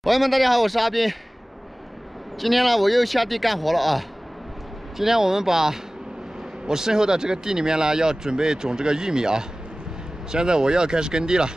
朋友们，大家好，我是阿斌。今天呢，我又下地干活了啊。今天我们把我身后的这个地里面呢，要准备种这个玉米啊。现在我要开始耕地了。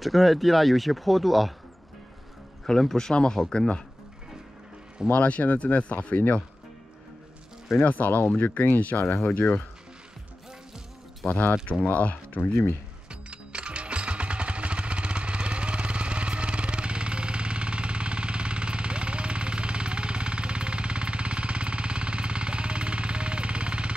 这块地呢，有些坡度啊，可能不是那么好耕了。我妈呢，现在正在撒肥料，肥料撒了，我们就耕一下，然后就把它种了啊，种玉米。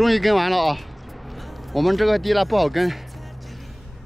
终于耕完了啊！我们这个地呢不好耕，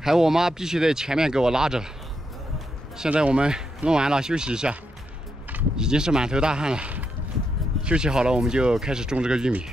还有我妈必须在前面给我拉着。现在我们弄完了，休息一下，已经是满头大汗了。休息好了，我们就开始种这个玉米。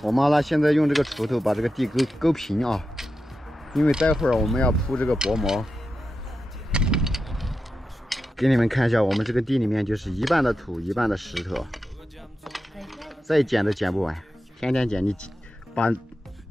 我妈呢，现在用这个锄头把这个地沟沟平啊，因为待会儿我们要铺这个薄膜。给你们看一下，我们这个地里面就是一半的土，一半的石头，再捡都捡不完，天天捡。你把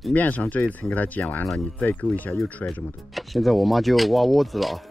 面上这一层给它捡完了，你再勾一下，又出来这么多。现在我妈就挖窝子了啊。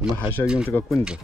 我们还是要用这个棍子，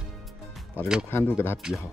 把这个宽度给它比好，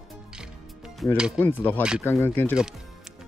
因为这个棍子的话，就刚刚跟这个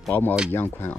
薄毛一样宽啊。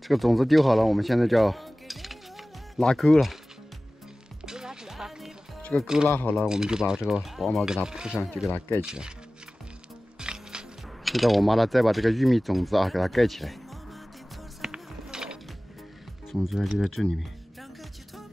这个种子丢好了，我们现在就要拉钩了。这个钩拉好了，我们就把这个薄毛给它铺上，就给它盖起来。现在我妈呢，再把这个玉米种子啊给它盖起来。种子呢就在这里面，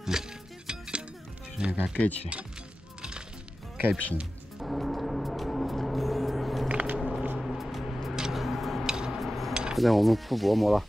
嗯，就这样给它盖起来，盖平。现在我们铺薄膜了。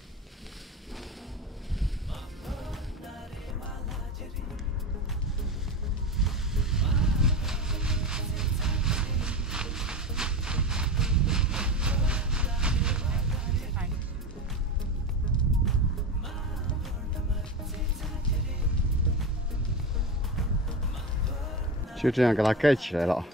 就这样给它盖起来了啊！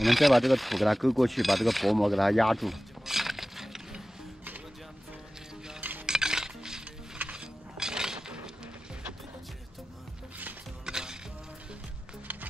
我们再把这个土给它勾过去，把这个薄膜给它压住。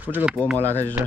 铺这个薄膜呢，它就是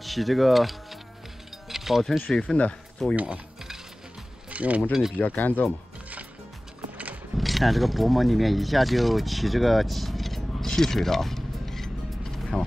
起这个保存水分的作用啊。因为我们这里比较干燥嘛，看这个薄膜里面一下就起这个气气水的啊，看吧。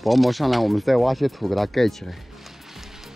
薄膜上来，我们再挖些土给它盖起来，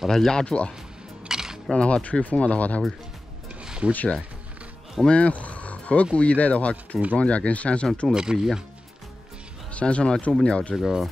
把它压住啊，不然的话吹风了的话，它会鼓起来。我们河谷一带的话，种庄稼跟山上种的不一样，山上呢种不了这个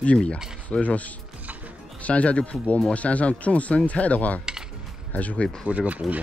玉米啊，所以说山下就铺薄膜，山上种生菜的话，还是会铺这个薄膜。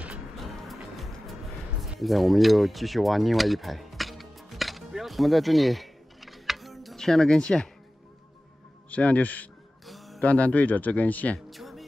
现在我们又继续挖另外一排，我们在这里牵了根线。这样就是端端对着这根线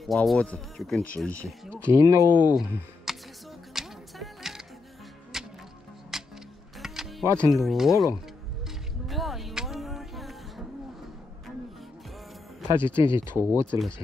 挖窝子就更直一些。停喽！挖成箩了。他就进去坨子了噻。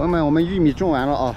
朋友们，我们玉米种完了啊，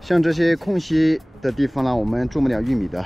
像这些空隙的地方呢，我们种不了玉米的，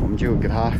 我们就给它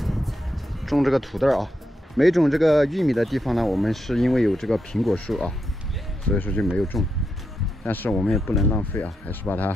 种这个土豆啊。没种这个玉米的地方呢，我们是因为有这个苹果树啊，所以说就没有种。但是我们也不能浪费啊，还是把它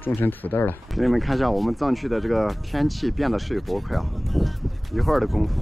种成土豆了。给你们看一下我们藏区的这个天气变得是有多快啊！一会儿的功夫，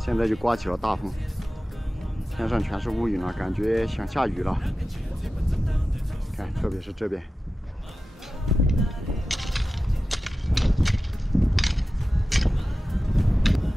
现在就刮起了大风，天上全是乌云了，感觉想下雨了。特别是这边。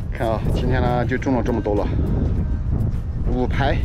看啊，今天呢就种了这么多了，五排，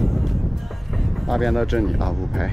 那边到这里啊，五排。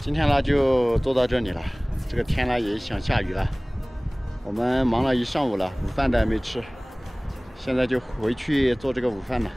今天呢就做到这里了，这个天呢也想下雨了。我们忙了一上午了，午饭都还没吃，现在就回去做这个午饭了。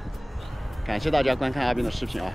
感谢大家观看阿斌的视频啊！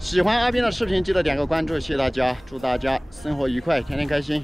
喜欢阿斌的视频记得点个关注，谢谢大家，祝大家生活愉快，天天开心。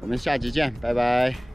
我们下期见，拜拜。